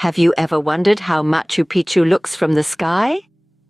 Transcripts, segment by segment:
Have you ever wondered how Machu Picchu looks from the sky?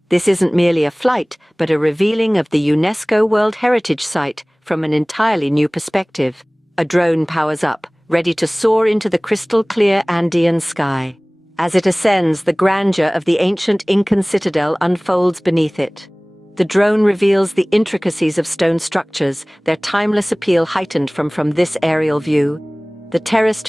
This isn't merely a flight, but a revealing of the UNESCO World Heritage Site from an entirely new perspective. A drone powers up, ready to soar into the crystal clear Andean sky. As it ascends, the grandeur of the ancient Incan citadel unfolds beneath it. The drone reveals the intricacies of stone structures, their timeless appeal heightened from, from this aerial view. The terraced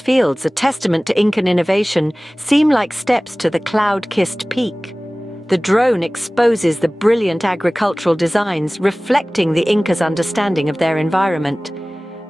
fields, a testament to Incan innovation, seem like steps to the cloud-kissed peak. The drone exposes the brilliant agricultural designs reflecting the Incas' understanding of their environment.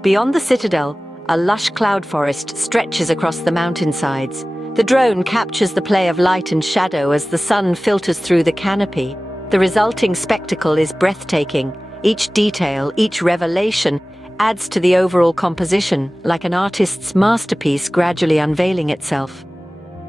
Beyond the citadel, a lush cloud forest stretches across the mountainsides. The drone captures the play of light and shadow as the sun filters through the canopy. The resulting spectacle is breathtaking. Each detail, each revelation, adds to the overall composition, like an artist's masterpiece gradually unveiling itself.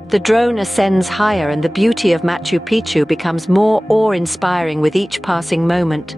The drone ascends higher and the beauty of Machu Picchu becomes more awe-inspiring with each passing moment.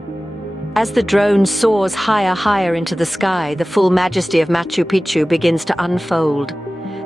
As the drone soars higher higher into the sky, the full majesty of Machu Picchu begins to unfold.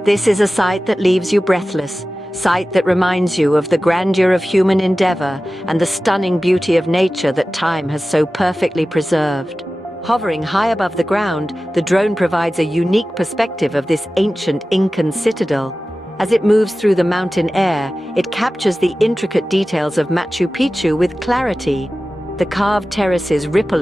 This is a sight that leaves you breathless, sight that reminds you of the grandeur of human endeavor and the stunning beauty of nature that time has so perfectly preserved. Hovering high above the ground, the drone provides a unique perspective of this ancient Incan citadel. As it moves through the mountain air, it captures the intricate details of Machu Picchu with clarity. The carved terraces ripple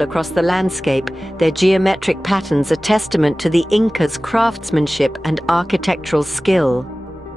across the landscape, their geometric patterns a testament to the Incas' craftsmanship and architectural skill.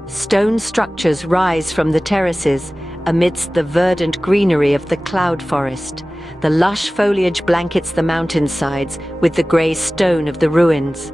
Stone structures rise from the terraces amidst the verdant greenery of the cloud forest. The lush foliage blankets the mountainsides with the grey stone of the ruins.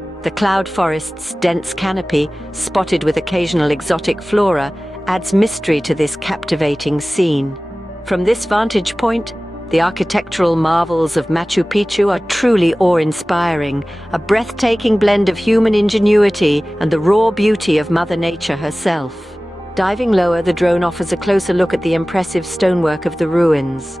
The cloud forest's dense canopy, spotted with occasional exotic flora, adds mystery to this captivating scene. From this vantage point, the architectural marvels of Machu Picchu are truly awe-inspiring, a breathtaking blend of human ingenuity and the raw beauty of Mother Nature herself. Diving lower, the drone offers a closer look at the impressive stonework of the ruins.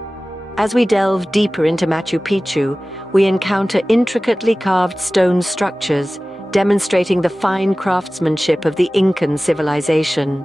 As we delve deeper into Machu Picchu, we encounter intricately carved stone structures, demonstrating the fine craftsmanship of the Incan civilization.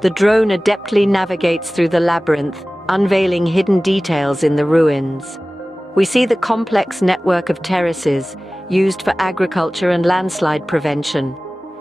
The drone adeptly navigates through the labyrinth, unveiling hidden details in the ruins. We see the complex network of terraces used for agriculture and landslide prevention.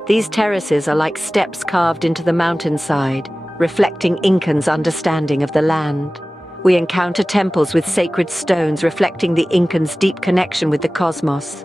These terraces are like steps carved into the mountainside, reflecting Incans' understanding of the land we encounter temples with sacred stones reflecting the Incans' deep connection with the cosmos.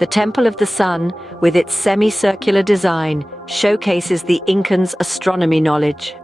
The Temple of the Sun, with its semicircular design, showcases the Incans' astronomy knowledge.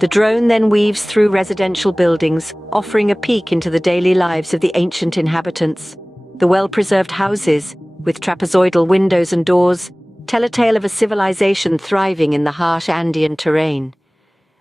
The drone then weaves through residential buildings, offering a peek into the daily lives of the ancient inhabitants. The well-preserved houses, with trapezoidal windows and doors, tell a tale of a civilization thriving in the harsh Andean terrain.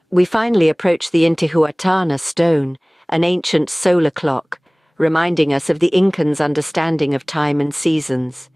We finally approach the Intihuatana stone, an ancient solar clock, reminding us of the Incans' understanding of time and seasons.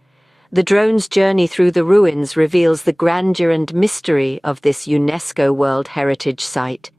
The drone's journey through the ruins reveals the grandeur and mystery of this UNESCO World Heritage Site.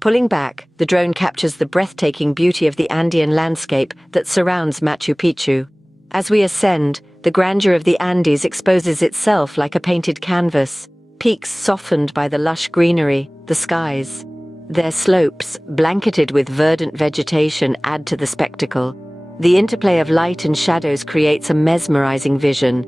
Pulling back, the drone captures the breathtaking beauty of the Andean landscape that surrounds Machu Picchu. As we ascend, the grandeur of the Andes exposes itself like a painted canvas peaks softened by the lush greenery, the skies. Their slopes, blanketed with verdant vegetation, add to the spectacle. The interplay of light and shadows creates a mesmerizing vision.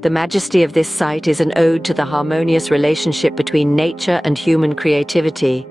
The majesty of this site is an ode to the harmonious relationship between nature and human creativity.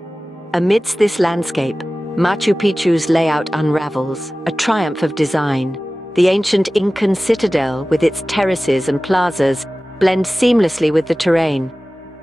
Amidst this landscape, Machu Picchu's layout unravels, a triumph of design. The ancient Incan citadel, with its terraces and plazas, blends seamlessly with the terrain,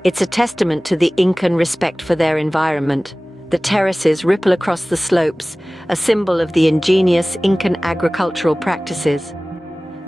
it's a testament to the Incan respect for their environment. The terraces ripple across the slopes, a symbol of the ingenious Incan agricultural practices.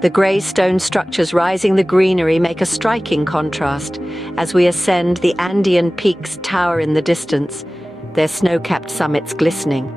The grey stone structures rising the greenery make a striking contrast. As we ascend, the Andean peaks tower in the distance, their snow-capped summits glistening.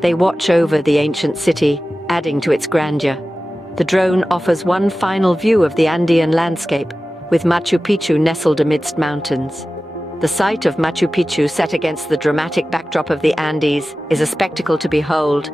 They watch over the ancient city, adding to its grandeur. The drone offers one final view of the Andean landscape, with Machu Picchu nestled amidst mountains. The sight of Machu Picchu set against the dramatic backdrop of the Andes is a spectacle to behold.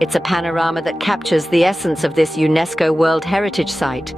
It's a panorama that captures the essence of this UNESCO World Heritage Site,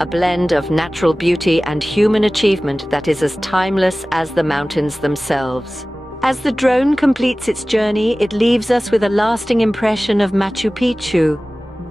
a blend of natural beauty and human achievement that is as timeless as the mountains themselves. As the drone completes its journey, it leaves us with a lasting impression of Machu Picchu.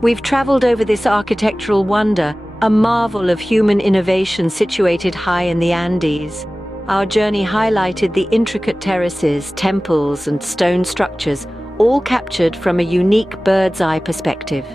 We've traveled over this architectural wonder, a marvel of human innovation situated high in the Andes. Our journey highlighted the intricate terraces, temples and stone structures, all captured from a unique bird's eye perspective.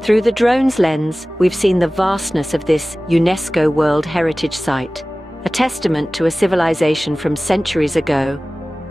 Through the drone's lens, we've seen the vastness of this UNESCO World Heritage Site, a testament to a civilization from centuries ago.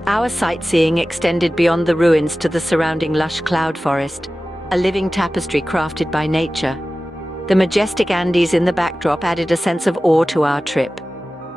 Our sightseeing extended beyond the ruins to the surrounding lush cloud forest, a living tapestry crafted by nature. The majestic Andes in the backdrop added a sense of awe to our trip.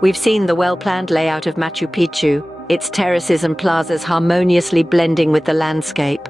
We've seen the well-planned layout of Machu Picchu, its terraces and plazas harmoniously blending with the landscape.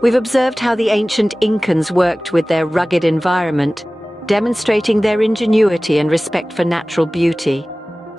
We've observed how the ancient Incans worked with their rugged environment, demonstrating their ingenuity and respect for natural beauty.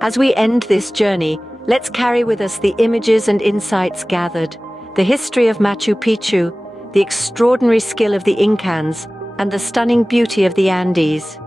As we end this journey, let's carry with us the images and insights gathered, the history of Machu Picchu, the extraordinary skill of the Incans, and the stunning beauty of the Andes.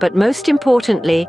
But most importantly,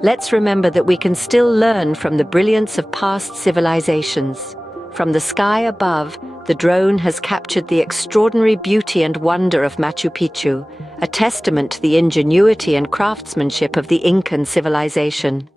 let's remember that we can still learn from the brilliance of past civilizations. From the sky above, the drone has captured the extraordinary beauty and wonder of Machu Picchu, a testament to the ingenuity and craftsmanship of the Incan civilization.